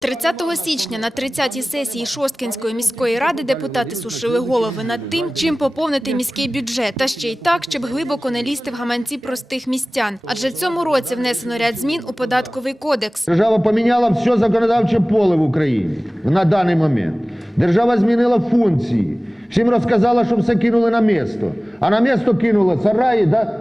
30 січня на 30-й сесії Шосткинської міської ради депутати сушили голови над тим, чим поповнити міський бюджет, та ще й так, щоб глибоко не лізти в гаманці простих містян. Адже в цьому році внесено ряд змін у податковий кодекс. Держава поміняла все законодавче поле в Україні на даний момент. Держава змінила функції. Всім розказала, що все кинули на місто. А на місто кинули сараї да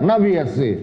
навіси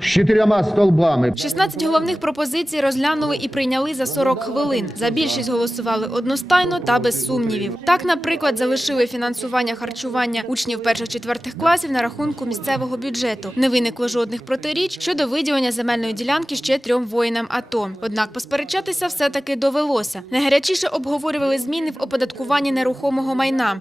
з чотирма столбами. 16 головних пропозицій розглянули і прийняли за 40 хвилин. За більшість голосували одностайно та без сумнівів. Так, наприклад, залишили фінансування харчування учнів перших-четвертих класів на рахунку місцевого бюджету. Не виникло жодних протиріч щодо виділення земельної ділянки ще трьом воїнам АТО. Однак посперечатися все-таки довелося. Найгарячіше обговорювали зміни в оподаткуванні нерухомого майна.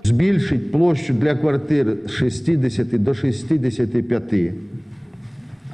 Збільшить площу для квартир з 60 до 65.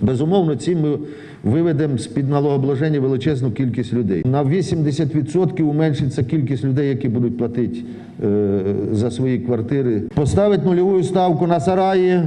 Безумовно, цим ми виведемо з-під налогообложення величезну кількість людей. На 80% уменшиться кількість людей, які будуть платити е, за свої квартири. Поставить нульову ставку на сараї,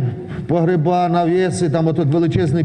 погреба, навіси, там отут величезний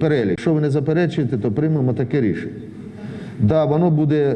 перелік. Якщо ви не заперечуєте, то приймемо таке рішення. Да, воно буде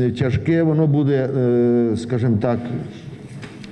е, тяжке, воно буде, е, скажімо так,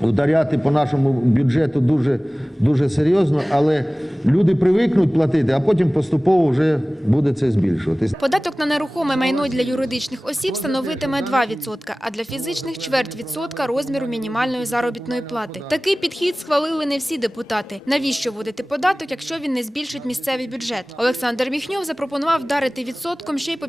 ударяти по нашому бюджету дуже, дуже серйозно, але люди привикнуть платити, а потім поступово вже буде це збільшуватись. Податок на нерухоме майно для юридичних осіб становитиме 2%, а для фізичних – чверть відсотка розміру мінімальної заробітної плати. Такий підхід схвалили не всі депутати. Навіщо вводити податок, якщо він не збільшить місцевий бюджет? Олександр Міхньов запропонував вдарити відсотком ще й по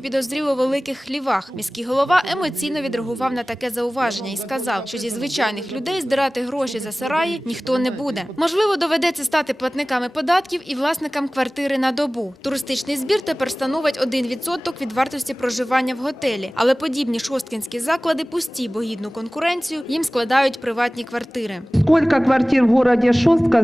підозріло великих хлівах. Міський голова емоційно відреагував на таке зауваження і сказав, що зі звичайних людей здирати гроші за сараї ніхто не буде. Можливо, доведеться стати платниками податків і власникам квартири на добу. Туристичний збір тепер становить 1% від вартості проживання в готелі. Але подібні шосткінські заклади пусті, бо гідну конкуренцію їм складають приватні квартири. Сколько квартир в городе Шостка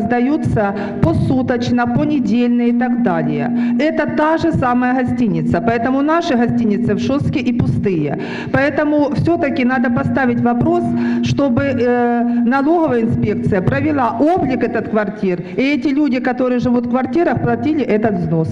сдаются посуточно, понедельно и так далее. Это та же самая гостиница, поэтому наши гостиницы в Шостке и пустые. Поэтому все-таки надо поставить вопрос, чтобы э, налоговая инспекция провела облик этот квартир, и эти люди, которые живут в квартирах, платили этот взнос.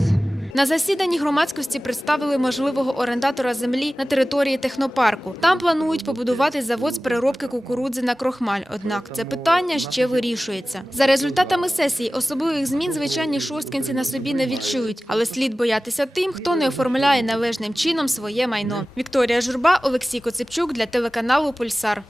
На засіданні громадськості представили можливого орендатора землі на території технопарку. Там планують побудувати завод з переробки кукурудзи на крохмаль. Однак це питання ще вирішується. За результатами сесії особливих змін звичайні шосткинці на собі не відчують, але слід боятися тим, хто не оформляє належним чином своє майно. Вікторія Журба, Олексій Коцепчук для телеканалу Пульсар.